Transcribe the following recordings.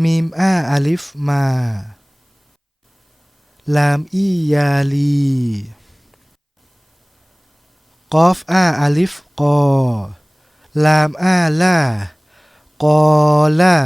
มีมอาอาลิฟมา ลามอียาลีกอฟอาอาลิฟกอ ลามอาลากอลา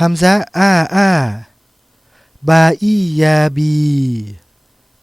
ฮัมซะอาอาบาอียาบี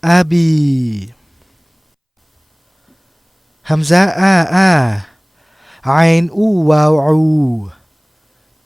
อาบีฮัมซะอาอาไอนอูวาวอู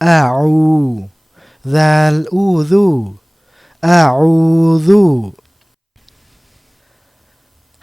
อาอูซาลอูซูอาอูซู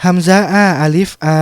ฮัมซะอาอาลิฟอา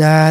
ดา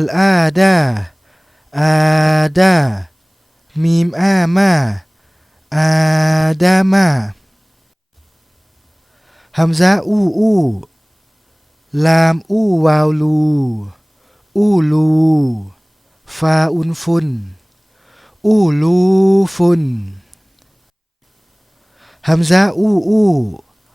ลอา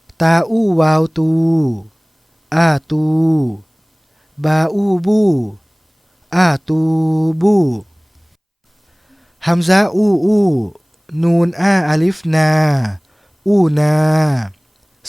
ดาอาดามีมอามาอาด นูนอ้าอาลิฟนา อู้นา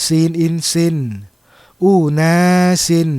ซีนอินซิน อู้นาซิน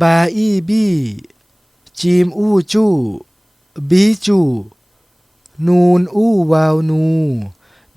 บาอีบี จีมอู้จูบีจูนูนอู้วาวนู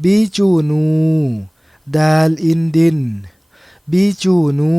บีจูนูดาลอินดินบีจูนู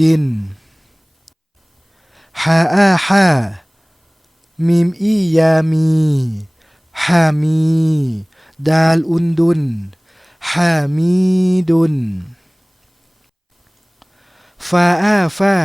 ดินฮาอาฮามีมอียามี ฮามี ดาลอุนดุนฮามีดุนฟาอาฟา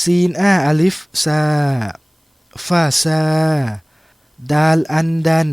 ซีนอาอลิฟซาฟาซาดาลอันดัน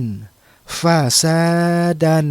ฟาซาดัน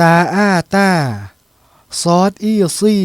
ตาอาตาซอดอีซี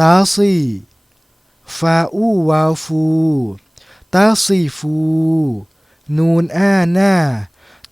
ตาซีฟาอูวาวฟูตาซีฟู นูนอาหน้า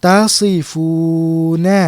ตาซีฟูหน้า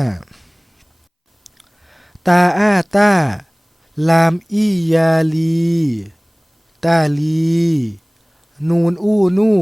ตาอาตาลามอียาลีตาลีนูนอูนู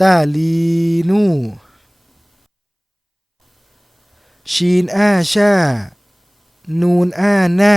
ตาลีนูชีนอาชา นูนอาหน้า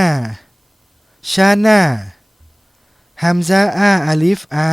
ชาหน้าฮัมซาอาอาลิฟอา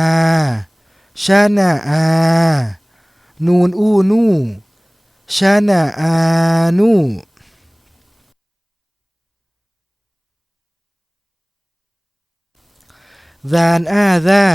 ชาหน้าอา นูนอูนูชานาอานูซานอาซา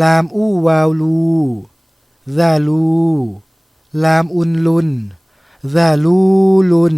ลามอูวาวลูซาลูลามอุนลุนซาลูลุน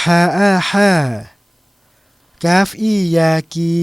ฮาอาฮากาฟอียากี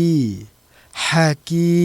ฮากี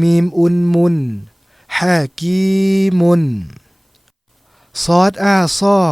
มีมอุนมุน ฮากีมุนซอดอาซอ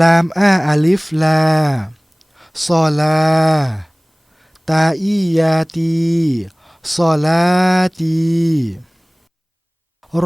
ลามอาอาลิฟลา ซอลา ตาอียาตี ซอลาตี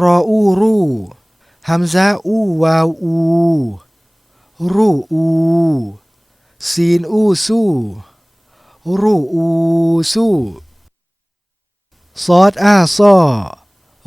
รออูรูฮัมซาอูวาวอู รูอู ซีนอูซูรูอูซูซอดอาซอ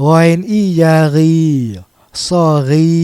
รอยนอียารีซอรี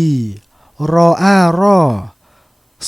รออารอ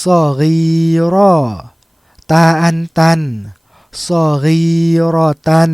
ซอรีรอตาอันตันซอรีรอตัน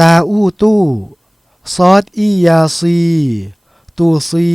ตาอูตูซอดอียาซีตูซี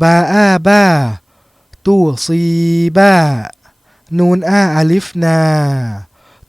บาอาบาตูซีบานูนอาอาลิฟนา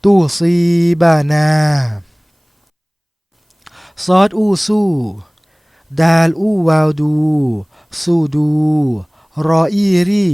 ตูซีบานา ซอดอูซูดาลอูวาวดู สูดู รออีรี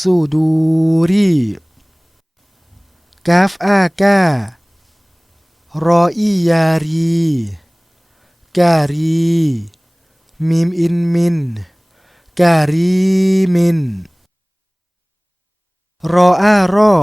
สูดูรีกาฟอาการออียารี การีมีมอินมิน การีมิน รออารอ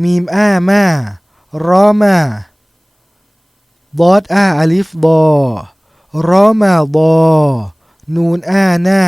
มีมอามารอมาบอดอาอลิฟบอรอมาบอนูนอาหน้า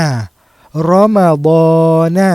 รอมาบอหน้า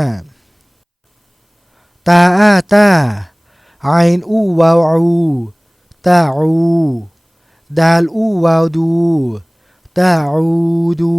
ตาอาตาไอนอูวาวอูตาอูดาลอูวาวดูตาอูดู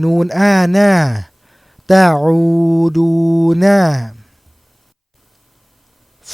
นูนอาหน้าตาอูดูหน้า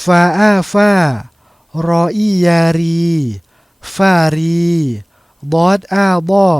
ฟาอาฟารออียารี ฟารีบอดอาบอ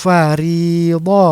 ฟารีบอ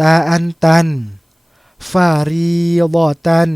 ตาอันตัน ฟารีบอตัน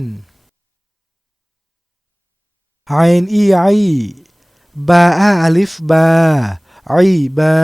ไอนอีไอบาอาอลิฟบาไอบา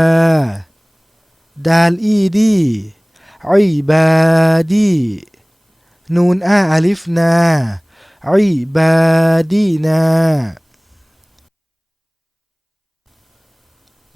ดาลอีดีไอบาดีนูนอาอลิฟนา อบาดีนา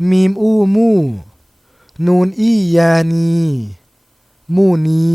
มีมอูมูนูนอียานีมูนี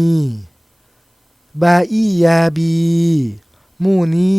บาอียาบี มูนี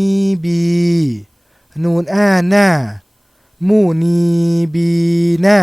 บี นูนอาหน้ามูนีบีหน้า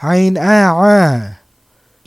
ไอนอาอา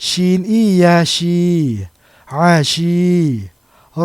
ชีนอียาชีอาชี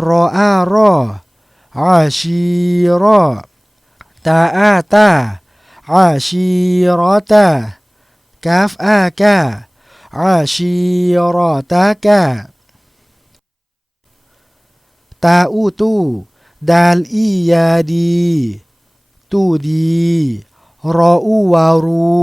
รออารออาชีรอตาอาตาอาชีรอตากาฟอากาอาชีรอตากาตาอูตูดาลอียาดีตูดีรออูวารู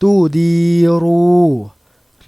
ตูดีรู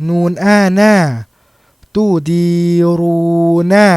นูนอาหน้าตูดีรูหน้า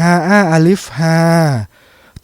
ฮาอาอลิฟฮา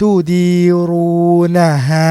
ตูดีรูนาฮา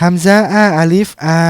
ฮัมซาอาอลิฟอา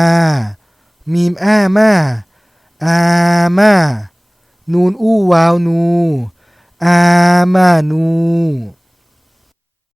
มีมอามาอามานูนอู้วาวนู อามานู